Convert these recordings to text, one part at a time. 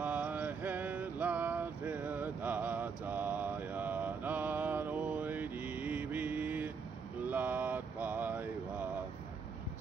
I had lad ver na dayan an oed i fi lad by wath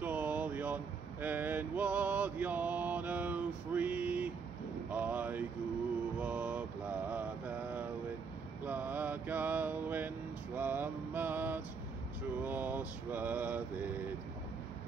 Dolion enwoddion o ffri I gw o blafelwyn blagalwyn tramat dros ryddid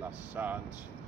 lasant a'i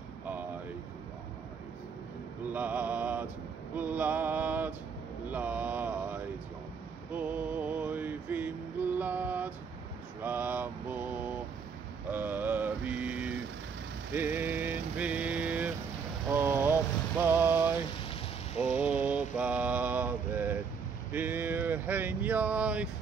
Blad, blad, laidion Oi fi'n glad tra mo y in fyr off by o badded i'r heiniaeth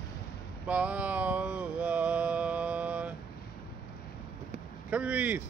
barau. Cymru Rydd.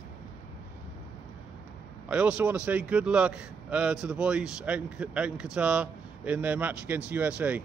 I also want to say good luck uh, to the boys out in, out in Qatar in their match against USA.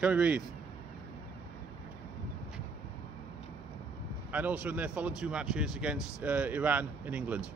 Cymru Rydd? And also in their following two matches against uh, Iran in England.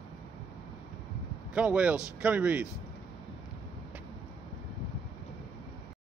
Come on Wales, Cymru Rydd?